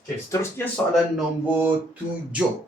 Okey, seterusnya soalan nombor tujuh.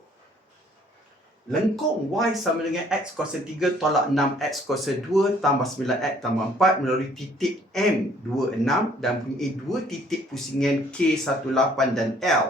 Lengkung Y sama dengan X kuasa 3 tolak 6X kuasa 2 tambah 9X tambah 4 melalui titik M 26 dan mempunyai dua titik pusingan K18 dan L.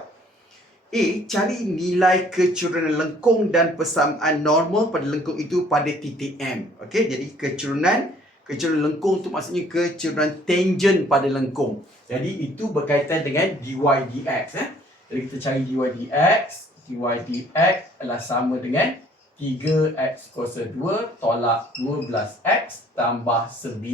A. Cari nilai kecurunan lengkung dan persamaan normal pada lengkung itu pada titik M. Okey, jadi kecurunan kecurunan lengkung itu maksudnya kecurunan tangent pada lengkung. Jadi itu berkaitan dengan dy dx eh. Jadi kita cari dy dx dy dx adalah sama dengan 3x kuasa 2 tolak 12x tambah 9.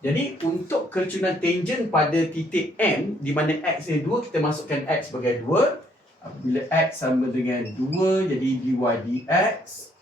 Jadi untuk kecurunan tangent pada titik M di mana x ni 2 kita masukkan x sebagai 2. Apabila x sama dengan 2 jadi dy dx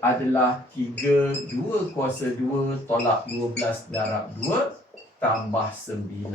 adalah 3 2 kuasa 2 tolak 12 darab 2 tambah 9.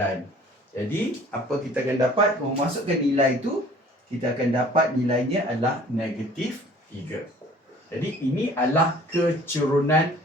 Jadi apa kita akan dapat? Kalau masukkan nilai itu kita akan dapat nilainya adalah negatif 3. Jadi ini adalah kecerunan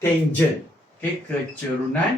tangent. Okey, kecerunan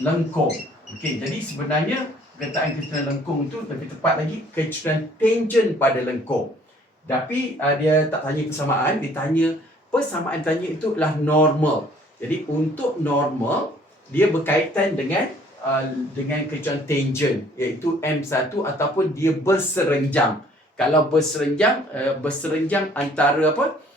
lengkung. Okey, jadi sebenarnya perkataan kecerunan lengkung itu lebih tepat lagi kecerunan tangent pada lengkung. Tapi uh, dia tak tanya persamaan, dia tanya persamaan tanya itu adalah normal. Jadi untuk normal dia berkaitan dengan uh, dengan kecerunan tangent iaitu M1 ataupun dia berserenjang. Kalau berserenjang uh, berserenjang antara apa?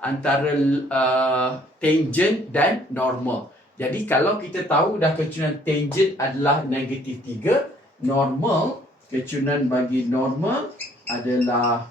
Antara uh, tangent dan normal. Jadi kalau kita tahu dah kecerunan tangent adalah negatif 3, normal kecerunan bagi normal adalah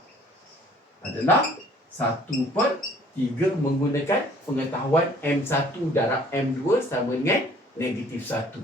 adalah 1 per 3 menggunakan pengetahuan M1 darab M2 sama dengan negatif 1.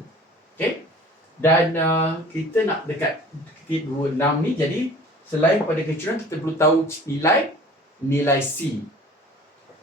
Okey? Dan uh, kita nak dekat titik 26 ni jadi selain pada kecerunan kita perlu tahu nilai nilai C.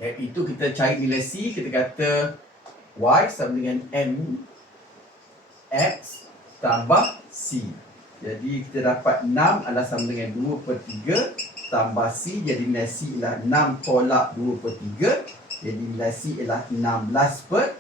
Iaitu kita cari nilai C, kita kata Y sama dengan M X tambah C. Jadi kita dapat 6 adalah sama dengan 2 per 3 tambah C. Jadi nilai C ialah 6 tolak 2 per 3. Jadi nilai C ialah 16 per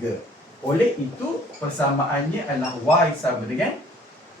3. Oleh itu persamaannya adalah Y sama dengan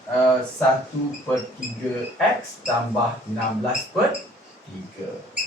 uh, 1 per 3 X tambah 16 per 3.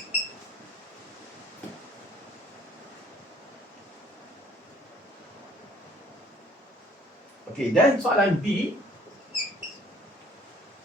Okey, dan soalan B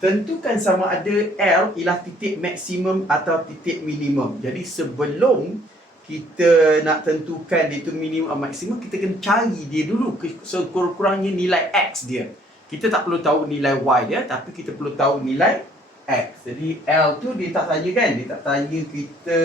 Tentukan sama ada L ialah titik maksimum atau titik minimum. Jadi sebelum kita nak tentukan dia tu minimum atau maksimum, kita kena cari dia dulu sekurang-kurangnya nilai X dia. Kita tak perlu tahu nilai Y dia, tapi kita perlu tahu nilai X. Jadi L tu dia tak tanya kan? Dia tak tanya kita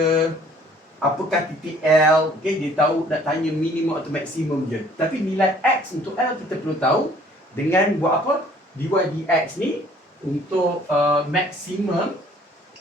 apakah titik L. Okay, dia tahu nak tanya minimum atau maksimum je. Tapi nilai X untuk L kita perlu tahu dengan buat apa? dy dx ni untuk uh, maksimum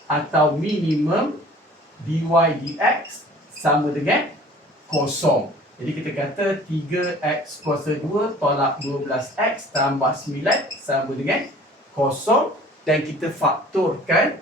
atau minimum dy dx sama dengan kosong. Jadi kita kata 3x kuasa 2 tolak 12x tambah 9 sama dengan kosong dan kita faktorkan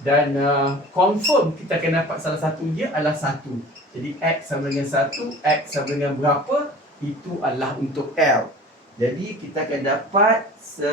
dan uh, confirm kita akan dapat salah satu dia adalah satu. Jadi x sama dengan satu, x sama dengan berapa itu adalah untuk L. Jadi kita akan dapat se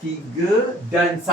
3 dan 1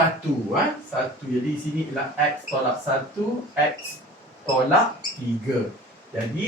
ha? 1 jadi sini ialah x tolak 1 x tolak 3 jadi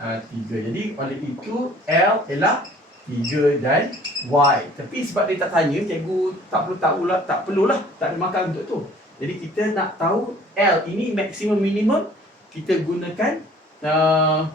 uh, 3 jadi oleh itu L ialah 3 dan Y. Tapi sebab dia tak tanya cikgu tak perlu tahu lah tak perlulah tak ada makan untuk tu. Jadi kita nak tahu L ini maksimum minimum kita gunakan uh,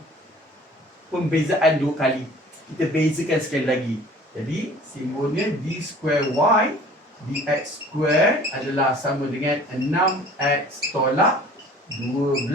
pembezaan dua kali. Kita bezakan sekali lagi jadi simbolnya d square y dx square adalah sama dengan 6x tolak 12.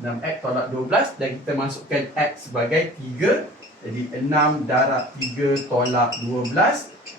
6x tolak 12 dan kita masukkan x sebagai 3. Jadi 6 darab 3 tolak 12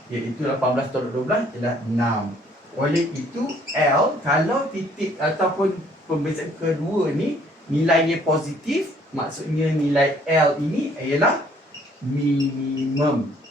iaitu 18 tolak 12 ialah 6. Oleh itu L kalau titik ataupun pembezaan kedua ni nilainya positif maksudnya nilai L ini ialah minimum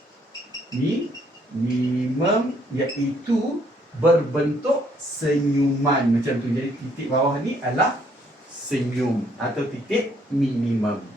ni minimum iaitu berbentuk senyuman. Macam tu. Jadi titik bawah ni adalah senyum atau titik minimum